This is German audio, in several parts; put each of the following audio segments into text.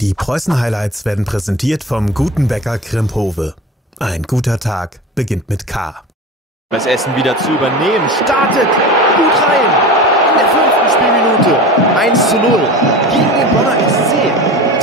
Die Preußen-Highlights werden präsentiert vom guten Bäcker Krimphove. Ein guter Tag beginnt mit K. Das Essen wieder zu übernehmen. Startet gut rein. In der fünften Spielminute. 1 zu 0 gegen den Bonner SC,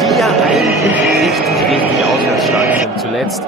die ja eigentlich richtig, richtig auswärtsstark sind. Zuletzt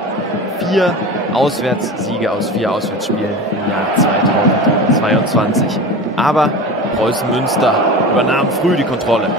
vier Auswärtssiege aus vier Auswärtsspielen im Jahr 2022. Aber Preußen Münster übernahm früh die Kontrolle.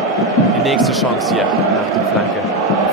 Die nächste Chance hier nach der Flanke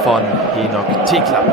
von Henok Teklapp.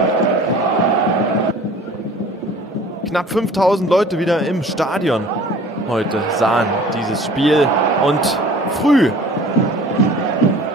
Knapp 5000 Leute wieder im Stadion heute sahen dieses Spiel und früh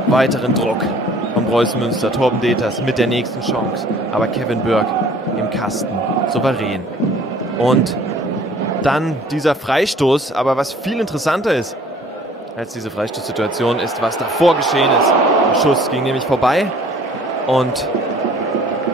weiteren Druck von Preußen Münster. Torben Deters mit der nächsten Chance. Aber Kevin Burke im Kasten souverän. Und dann dieser Freistoß. Aber was viel interessanter ist als diese Freistoßsituation ist, was davor geschehen ist. Der Schuss ging nämlich vorbei und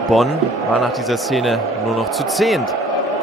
Bonn war nach dieser Szene nur noch zu zehnt.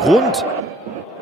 Grund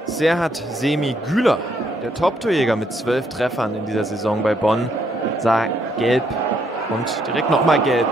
Serhat Semi Güler, der Top-Torjäger mit zwölf Treffern in dieser Saison bei Bonn, sah gelb und direkt nochmal gelb,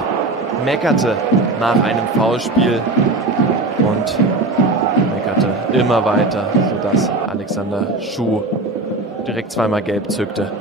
meckerte nach einem Foulspiel und meckerte immer weiter, sodass Alexander Schuh direkt zweimal gelb zückte.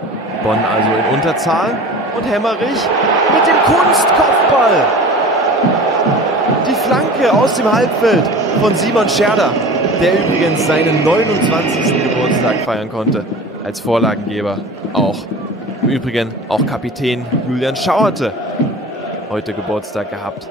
Bonn also in Unterzahl und Hemmerich mit dem Kunstkopfball. Die Flanke aus dem Halbfeld von Simon Scherder, der übrigens seinen 29. Geburtstag feiern konnte als Vorlagengeber. Auch im Übrigen auch Kapitän Julian Schauerte heute Geburtstag gehabt.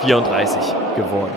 34 geworden.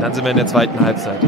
Dann sind wir in der zweiten Halbzeit.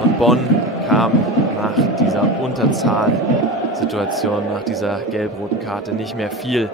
Von Bonn kam nach dieser Unterzahlsituation, nach dieser gelb-roten Karte nicht mehr viel.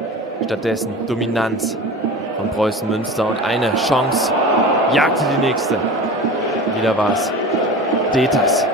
Stattdessen Dominanz von Preußen Münster und eine Chance jagte die nächste. Wieder war es Detas,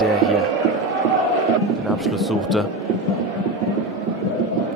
der hier den Abschluss suchte.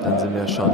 Dann sind wir schon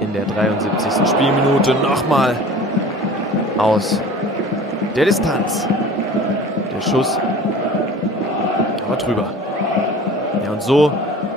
in der 73. Spielminute nochmal aus der Distanz. Schuss war drüber. Ja, und so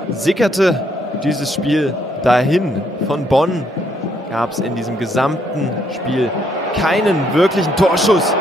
sickerte dieses Spiel dahin. Von Bonn gab es in diesem gesamten Spiel keinen wirklichen Torschuss.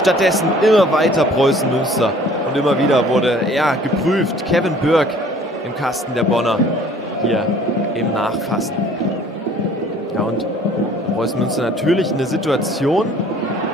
Stattdessen immer weiter Preußen Münster. Und immer wieder wurde er geprüft. Kevin Burke im Kasten der Bonner hier im Nachfassen. Ja, und Preußen Münster natürlich eine Situation,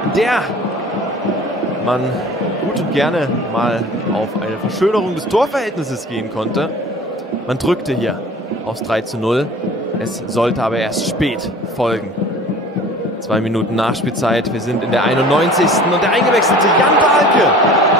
in der man gut und gerne mal auf eine Verschönerung des Torverhältnisses gehen konnte. Man drückte hier aufs 3 zu 0. Es sollte aber erst spät folgen. Zwei Minuten Nachspielzeit. Wir sind in der 91. Und der eingewechselte Jan Dahlke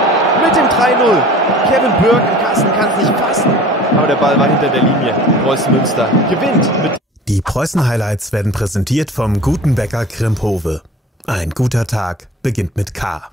mit dem 3-0. Kevin Burke im Kasten kann es nicht fassen. Aber der Ball war hinter der Linie. Preußen Münster gewinnt mit. Die Preußen Highlights werden präsentiert vom guten Bäcker Krimphove. Ein guter Tag beginnt mit K.